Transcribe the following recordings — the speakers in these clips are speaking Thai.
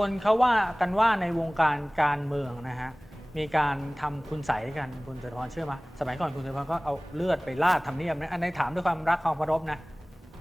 คนเขาว่ากันว่าในวงการการเมืองนะฮะมีการทำคุณใสยกันคุณจตุพรเชื่อไหมสมัยก่อนคุณจตุพรก็เอาเลือดไปลาดทำเนียบนะอันนี้ถามด้วยความรักความเคารพนะ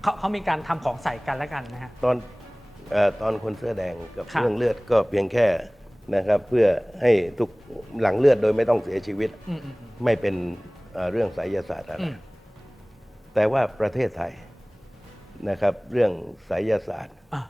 เขาเขามีการทำของใส่กันแล้วกันนะฮะตอนเออตอนคนเสื้อแดงกับค่ะ เรื่องเลือดก็เพียงแค่นะครับ เพื่อให้ทุกหลังเลือดโดยไม่ต้องเสียชีวิตอืมอืมอืมไม่เป็นเอ่อเรื่องไสยศาสตร์อะไรอืมแต่ว่าประเทศไทยนะครับ เรื่องไสยศาสตร์ อะ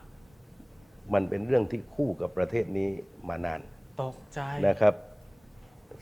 มันเป็นเรื่องที่คู่กับประเทศนี้มานานตกใจนะครับ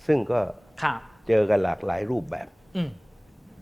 ซึ่งก็ค่ะเจอกันหลากหลายรูปแบบ อืม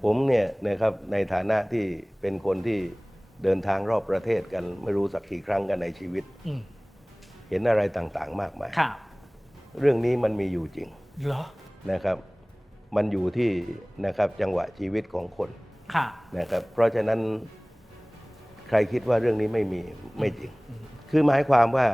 ผมเนี่ยนะครับในฐานะที่เป็นคนที่เดินทางรอบประเทศกัน ไม่รู้สักกี่ครั้งกันในชีวิต อืมเห็นอะไรต่างๆ มากมาย ค่ะเรื่องนี้มันมีอยู่จริงเหรอนะครับ มันอยู่ที่นะครับจังหวะชีวิตของคนค่ะนะครับ เพราะฉะนั้นใครคิดว่าเรื่องนี้ไม่มีไม่จริง อืม คือหมายความว่า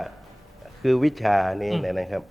คือวิชานี้อืมเนยนะครับ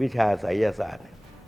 วิชาไสยศาสตร์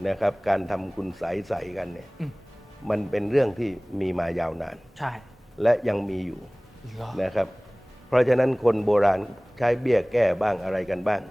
นะครับ การทำคุณไสยใสกันเนี่ยอืมมันเป็นเรื่องที่มีมายาวนาน ใช่ และยังมีอยู่เหรอนะครับ เพราะฉะนั้นคนโบราณใช้เบี้ยแก้บ้างอะไรกันบ้าง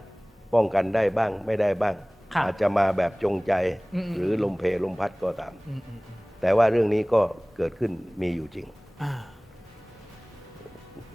ป้องกันได้บ้างไม่ได้บ้างค่ะอาจจะมาแบบจงใจอืมๆหรือลมเพลลมพัดก็ตามอืมอืมอืมแต่ว่าเรื่องนี้ก็เกิดขึ้นมีอยู่จริงอ่า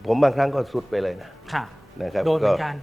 ผมบางครั้งก็สุดไปเลยนะค่ะ นะครับโดนเหมือนกัน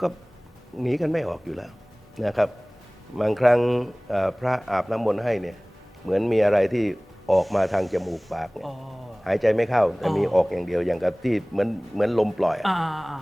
ก็หนีกันไม่ออกอยู่แล้วนะครับบางครั้งเอ่อพระอาบน้ำมนต์ให้เนี่ยเหมือนมีอะไรที่ออกมาทางจมูกปากเนี่ยอ๋อหายใจไม่เข้าแต่อ๋อมีออกอย่างเดียวอย่างกับที่เหมือนเหมือนลมปล่อยอะอ่าอ่าอ่า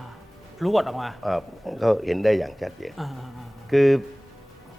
พรวดออกมาอ่าก็เห็นได้อย่างชัดเจนอ่าอ่าอ่าคือ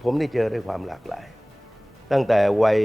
ผมนี่เจอด้วยความหลากหลาย ตั้งแต่วัย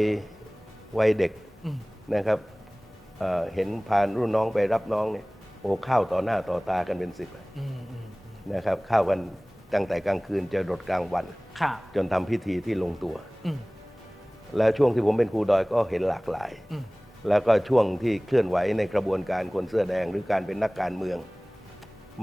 วัยเด็กอืมนะครับเอ่อเห็นพานรุ่นน้องไปรับน้องเนี่ย โอ้ข้าวต่อหน้าต่อตากันเป็นสิบเลยอืมอืมนะครับข้าวกันตั้งแต่กลางคืนจะรดกลางวัน ค่ะจนทำพิธีที่ลงตัว อืมแล้วช่วงที่ผมเป็นครูดอยก็เห็นหลากหลาย อืมแล้วก็ช่วงที่เคลื่อนไหวในกระบวนการคนเสื้อแดงหรือการเป็นนักการเมือง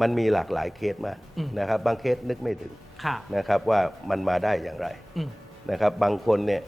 มันมีหลากหลายเคสมากนะครับ บางเคสนึกไม่ถึงค่ะนะครับว่ามันมาได้อย่างไรอืมนะครับ บางคนเนี่ย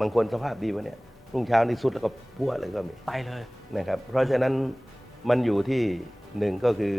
บางคนสภาพดีวะเนี่ยรุ่งเช้านี่สุดแล้วก็พัวเลยก็มีไปเลยนะครับ เพราะฉะนั้น มันอยู่ที่หนึ่งก็คือ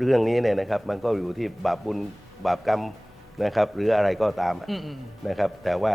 เรื่องนี้เนี่ยนะครับ มันก็อยู่ที่บาปบุญบาปกรรมนะครับ หรืออะไรก็ตามอะอืมอืมอืมนะครับ แต่ว่า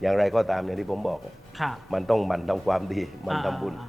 อย่างไรก็ตามอย่างที่ผมบอกอะค่ะมันต้องหมันทำความดีมันทำบุญ อ่า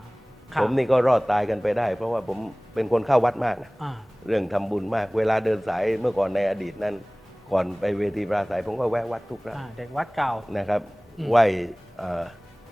อ่าผมนี่ก็รอดตายกันไปได้ เพราะว่าผมเป็นคนเข้าวัดมากนะอ่าเรื่องทำบุญมาก เวลาเดินสายเมื่อก่อนในอดีตนั้น ก่อนไปเวทีปราศัยผมก็แวะวัดทุกครั้ง อ่าเด็กวัดเก่า นะครับอืมไหว้เอ่อ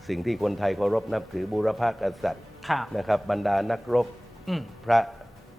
สิ่งที่คนไทยเคารพนับถือบูรพากษัตริย์ ค่ะนะครับบรรดานักรบอืมพระ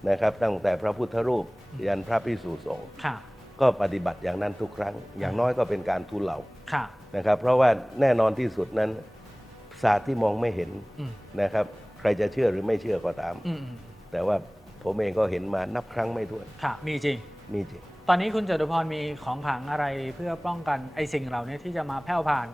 นะครับตั้งแต่พระพุทธรูป ยันพระพิสุสงฆ์ค่ะก็ปฏิบัติอย่างนั้นทุกครั้ง อย่างน้อยก็เป็นการทูลเหล่าค่ะนะครับ เพราะว่าแน่นอนที่สุดนั้นศาสตร์ที่มองไม่เห็นอืมนะครับ ใครจะเชื่อหรือไม่เชื่อก็ตาม อืมอืมแต่ว่าผมเองก็เห็นมานับครั้งไม่ถ้วนค่ะมีจริง มีจริง ตอนนี้คุณจตุพรมีของขลังอะไรเพื่อป้องกันไอ้สิ่งเหล่านี้ที่จะมาแผ่วผ่าน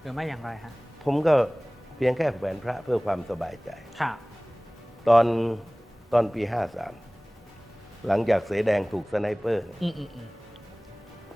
หรือไม่อย่างไรฮะ ผมก็เพียงแค่แหวนพระเพื่อความสบายใจ ค่ะ ตอนตอนปี 53 หลังจากเสแดงถูกสไนเปอร์เนี่ยอืมอืมอืม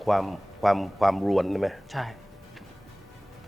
ความความความรวนใช่ไหมใช่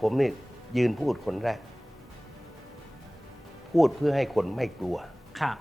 ผมนี่ยืนพูดคนแรก พูดเพื่อให้คนไม่กลัว ค่ะ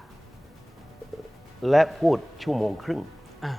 และพูดชั่วโมงครึ่งอ่า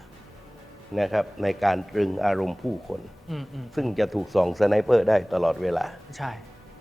นะครับ ในการตรึงอารมณ์ผู้คน อืมอืมซึ่งจะถูกส่องสไนเปอร์ได้ตลอดเวลา ใช่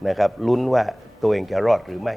นะครับลุ้นว่าตัวเองจะรอดหรือไม่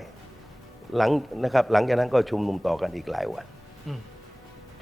หลังนะครับหลังจากนั้นก็ชุมนุมต่อกันอีกหลายวันอืม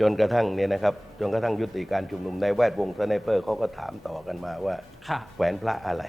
จนกระทั่งเนี่ยนะครับจนกระทั่งยุติการชุมนุมในแวดวงสไนเปอร์เขาก็ถามต่อกันมาว่าค่ะแหวนพระอะไร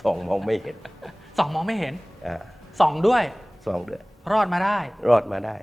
ส่องมองไม่เห็นส่องมองไม่เห็นอ่าส่องด้วยส่องด้วย รอดมาได้ รอดมาได้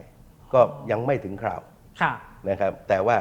ก็ยังไม่ถึงคราวค่ะนะครับ แต่ว่า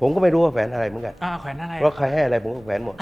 ผมก็ไม่รู้ว่าแหวนอะไรเหมือนกันอ่าแขวนอะไรเพราะใครให้อะไรผมก็แหวนหมด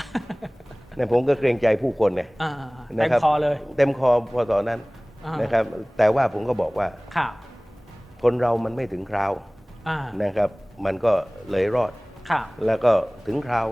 เนี่ยผมก็เกรงใจผู้คนเนี่ยอ่าอ่าอ่านะเต็มครับคอเลยเต็มคอพอตอนนั้นอ่านะครับ แต่ว่าผมก็บอกว่าค่ะคนเรามันไม่ถึงคราวอ่านะครับ มันก็เลยรอดค่ะแล้วก็ถึงคราว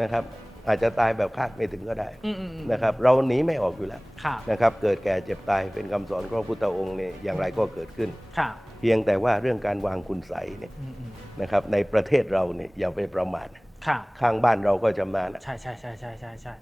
นะครับ อาจจะตายแบบคาดไม่ถึงก็ได้อืมอืมอืมนะครับ เราหนีไม่ออกอยู่แล้วค่ะนะครับ เกิดแก่เจ็บตายเป็นคำสอนของพระพุทธองค์เนี่ยอย่างไรก็เกิดขึ้นค่ะเพียงแต่ว่าเรื่องการวางคุณใสยเนี่ยอืมอืมนะครับ ในประเทศเราเนี่ยอย่าไปประมาท ค่ะข้างบ้านเราก็จำนานอะใช่ใช่ใช่ใช่ใช่ใช่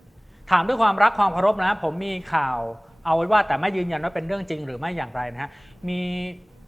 ถามด้วยความรักความเคารพนะ ผมมีข่าวเอาไว้ว่าแต่ไม่ยืนยันว่าเป็นเรื่องจริงหรือไม่อย่างไรนะฮะมี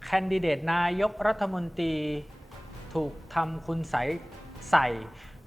แคนดิเดตนายกรัฐมนตรีถูกทำคุณใสยใส่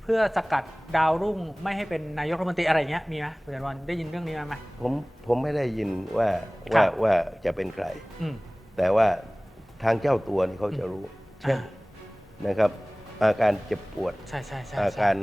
เพื่อสกัดดาวรุ่งไม่ให้เป็นนายกรัฐมนตรีอะไรอย่างเงี้ยมีไหมคุณจตุพรได้ยินเรื่องนี้มาไหม ผมผมไม่ได้ยินว่าครัว่าบ ว่าจะเป็นใคร อืม แต่ว่าทางเจ้าตัวนี่เขาจะรู้ เช่นอ่านะครับ อาการเจ็บปวด ใช่ใช่ใช่อาใช่การ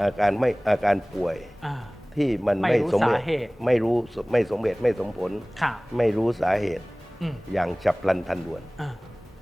อาการไม่อาการป่วยอ่า ที่มันไม่ไม่รู้สมเหตุสาเหตุ ไม่รู้ไม่สมเหตุไม่สมผล ค่ะไม่รู้สาเหตุอืมอย่างฉับพลันทันด่วน อ่า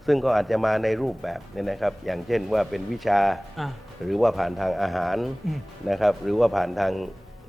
ซึ่งก็อาจจะมาในรูปแบบเนี่ยนะครับ อย่างเช่นว่าเป็นวิชาอ่าหรือว่าผ่านทางอาหารอืมนะครับ หรือว่าผ่านทาง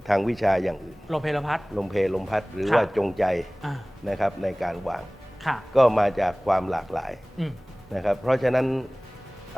ทางวิชาอย่างอื่นโลเพลพัท ลมเพลลมพัดหรือครับว่าจงใจอ่านะครับในการวาง ค่ะก็มาจากความหลากหลายอืมนะครับ เพราะฉะนั้น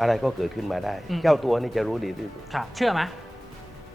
อะไรก็เกิดขึ้นมาได้ อืม เจ้าตัวนี่จะรู้ดีที่สุดค่ะเชื่อไหม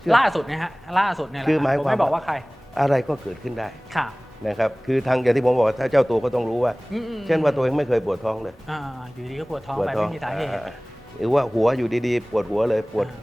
เชื่อล่าสุดเนี่ยฮะล่าสุดเนี่ยแหละคือหมายผมความไม่บอกว่าว่าใครอะไรก็เกิดขึ้นได้ค่ะนะครับ คือทางอย่างที่ผมบอกว่าถ้าเจ้าตัวก็ต้องรู้ว่า อืมอืมเช่นว่าตัวเองไม่เคยปวดท้องเลยอ่าอยู่ดีก็ปวดท้องปวดไปท้องไม่มีสาเหตุ อ่าหรือว่าหัวอยู่ดีๆ ปวดหัวเลยปวดอ่า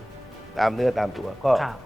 ตามเนื้อตามตัวก็ครับ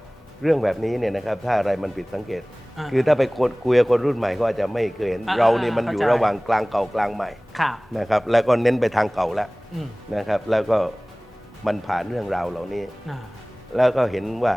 เรื่องแบบนี้เนี่ยนะครับถ้าอะไรมันผิดสังเกต อ่าคือถ้าไปคนคุยกับคนรุ่นใหม่ก็อาจจะไม่เคยเห็น อ่าเรานี่มันเข้าอยู่ใจ ระหว่างกลางเก่ากลางใหม่ค่ะนะครับแล้วก็เน้นไปทางเก่าแล้วอืมนะครับ แล้วก็มันผ่านเรื่องราวเหล่านี้ อ่าแล้วก็เห็นว่า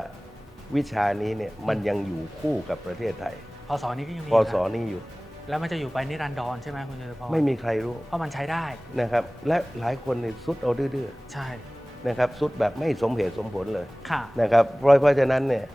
วิชานี้เนี่ยมันยังอยู่คู่กับประเทศไทยพศนี้ก็ยังมีพอยู่ศนะนี้อยู่แล้วมันจะอยู่ไปนิรันดรใช่ไหมคุณเจริญพรไม่มีใครรู้เพราะมันใช้ได้นะครับ และหลายคนนี่สุดเอาดื้อใช่ๆ นะครับสุดแบบไม่สมเหตุสมผลเลยค่ะ นะครับเพราะเพราะฉะนั้นเนี่ย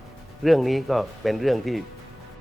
เรื่องนี้ก็เป็นเรื่องที่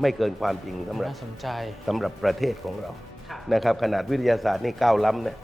ไม่เกินความจริงสำหรับน่าสนใจ สำหรับประเทศของเราค่ะ นะครับขนาดวิทยาศาสตร์นี่ก้าวล้ำเนี่ย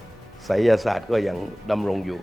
ไสยศาสตร์ก็ยังดำรงอยู่